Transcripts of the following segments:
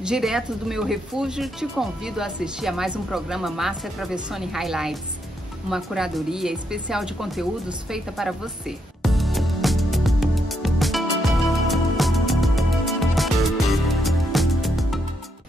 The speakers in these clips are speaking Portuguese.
Direto do meu refúgio, te convido a assistir a mais um programa Márcia Travessone Highlights, uma curadoria especial de conteúdos feita para você.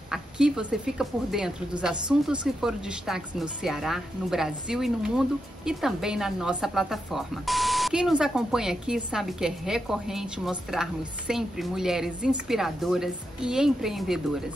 Aqui você fica por dentro dos assuntos que foram destaques no Ceará, no Brasil e no mundo e também na nossa plataforma. Quem nos acompanha aqui sabe que é recorrente mostrarmos sempre mulheres inspiradoras e empreendedoras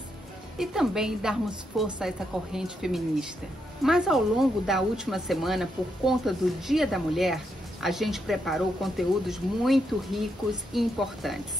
e também darmos força a essa corrente feminista. Mas ao longo da última semana, por conta do Dia da Mulher, a gente preparou conteúdos muito ricos e importantes,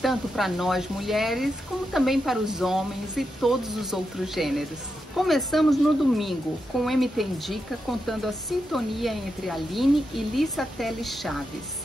tanto para nós mulheres como também para os homens e todos os outros gêneros. Começamos no domingo com o MT Indica contando a sintonia entre Aline e Lissa Teles Chaves.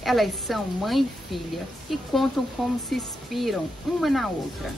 Elas são mãe e filha e contam como se inspiram uma na outra.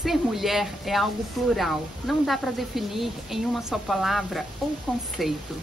Ser mulher é algo plural, não dá para definir em uma só palavra ou conceito.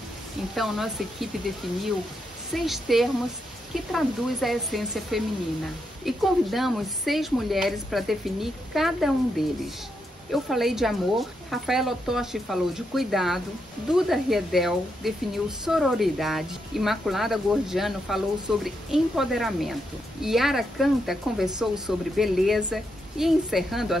Então, nossa equipe definiu seis termos que traduz a essência feminina. E convidamos seis mulheres para definir cada um deles. Eu falei de amor, Rafaela Otoshi falou de cuidado, Duda Riedel definiu sororidade, Imaculada Gordiano falou sobre empoderamento, Yara Canta conversou sobre beleza e encerrando a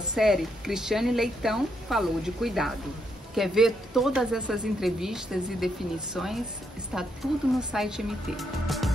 série, Cristiane Leitão falou de cuidado. Quer ver todas essas entrevistas e definições? Está tudo no site MT.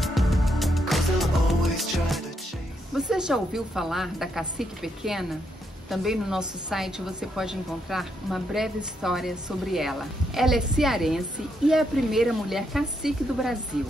Você já ouviu falar da cacique pequena? Também no nosso site você pode encontrar uma breve história sobre ela. Ela é cearense e é a primeira mulher cacique do Brasil.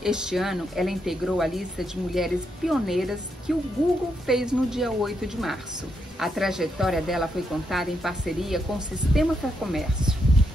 Este ano, ela integrou a lista de mulheres pioneiras que o Google fez no dia 8 de março. A trajetória dela foi contada em parceria com o Sistema Fé Comércio.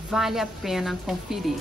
Vale a pena conferir.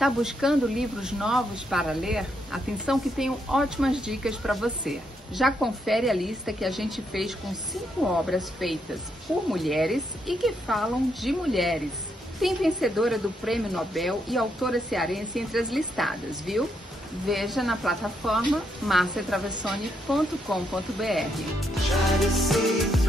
Está buscando livros novos para ler? Atenção que tenho ótimas dicas para você. Já confere a lista que a gente fez com cinco obras feitas por mulheres e que falam de mulheres. Tem vencedora do Prêmio Nobel e autora cearense entre as listadas, viu? Veja na plataforma marciatravessone.com.br.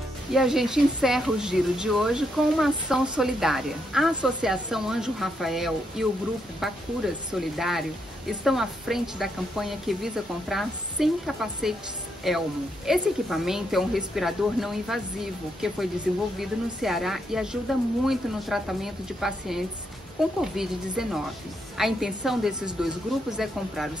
E a gente encerra o giro de hoje com uma ação solidária. A Associação Anjo Rafael e o grupo Bacuras Solidário estão à frente da campanha que visa comprar 100 capacetes Elmo. Esse equipamento é um respirador não invasivo que foi desenvolvido no Ceará e ajuda muito no tratamento de pacientes com Covid-19. A intenção desses dois grupos é comprar os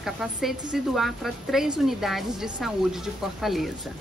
capacetes e doar para três unidades de saúde de Fortaleza.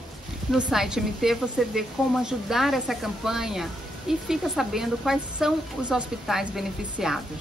No site MT você vê como ajudar essa campanha e fica sabendo quais são os hospitais beneficiados.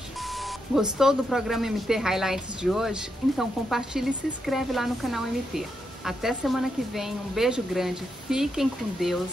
Gostou do programa MT Highlights de hoje? Então compartilhe e se inscreve lá no canal MT. Até semana que vem, um beijo grande, fiquem com Deus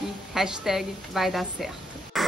e hashtag vai dar certo.